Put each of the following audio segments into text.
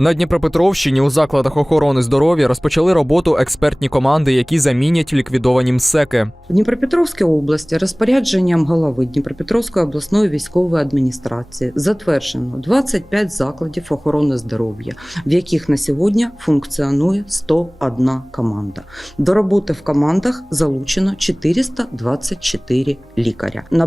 На Дніпропетровщині у закладах охорони здоров'я розпочали роботу експертні команди, які замінять ліквідовані МСЕКи. В Дніпропетровській області розпорядженням голови Дніпропетровської обласної військової адміністрації затверджено 25 закладів охорони здоров'я, в яких на сьогодні функціонує 101 команда. До роботи в командах залучено 424 лікаря. На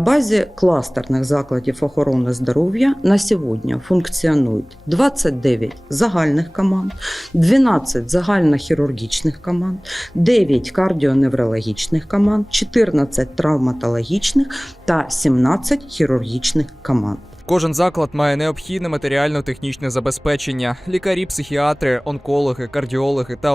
базі кластерних закладів охорони здоров'я на сьогодні функціонують 29 загальних команд, 12 загальнохірургічних команд, 9 кардіоневрологічних команд, 14 травматологічних та 17 хірургічних команд. Кожен заклад має необхідне матеріально-технічне забезпечення. Лікарі, психіатри, онкологи, кардіологи та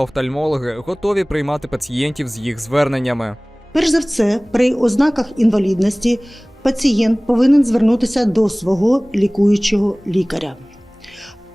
офтальмологи готові приймати пацієнтів з їх зверненнями. Перш за все, при ознаках інвалідності пацієнт повинен звернутися до свого лікуючого лікаря.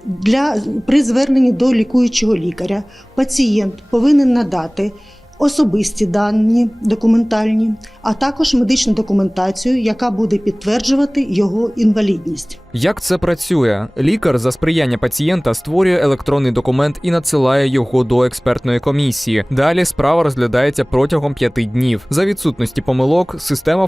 Для, при зверненні до лікуючого лікаря. Пацієнт повинен надати особисті дані документальні, а також медичну документацію, яка буде підтверджувати його інвалідність. Як це працює? Лікар за сприяння пацієнта створює електронний документ і надсилає його до експертної комісії. Далі справа розглядається протягом п'яти днів. За відсутності помилок система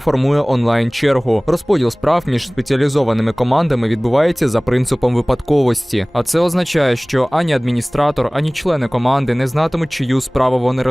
формує онлайн чергу. Розподіл справ між спеціалізованими командами відбувається за принципом випадковості. А це означає, що ані адміністратор, ані члени команди не знатимуть, чию справу вони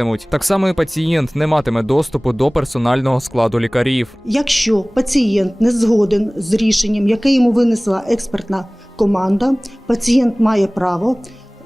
розглядатимуть. Так само і пацієнт не матиме доступу до персонального складу лікарів. Якщо пацієнт не згоден з рішенням, яке йому винесла експертна команда, пацієнт має право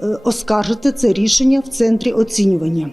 е, оскаржити це рішення в центрі оцінювання.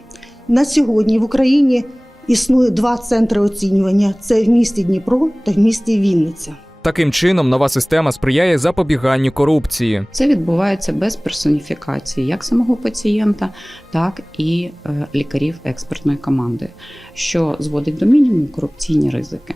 На сьогодні в Україні існує два центри оцінювання: це в місті Дніпро та в місті Вінниця. Таким чином, нова система сприяє запобіганню корупції. Це відбувається без персоніфікації як самого пацієнта, так і е, лікарів експертної команди, що зводить до мінімуму корупційні ризики.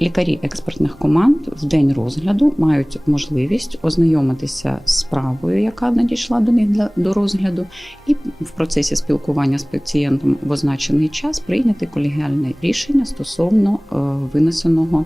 Лікарі експертних команд в день розгляду мають можливість ознайомитися з справою, яка надійшла до них для до розгляду, і в процесі спілкування з пацієнтом в означений час прийняти колегіальне рішення стосовно е, винесеного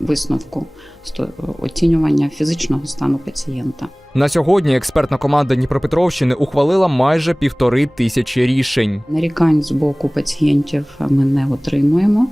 висновку сто- оцінювання фізичного стану пацієнта. На сьогодні експертна команда Дніпропетровщини ухвалила майже півтори тисячі рішень. Нарікань з боку пацієнтів ми не отримуємо.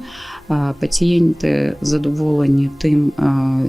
Е, Пацієнти задоволені тим, е,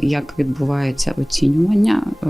як відбувається оцінювання, е,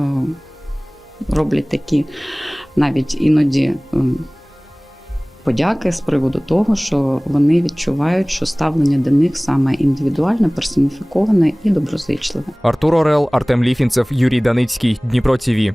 роблять такі навіть іноді подяки з приводу того, що вони відчувають, що ставлення до них саме індивідуальне, персоніфіковане і доброзичливе. Артур Орел, Артем Ліфінцев, Юрій Даницький, Дніпро ТІВІ.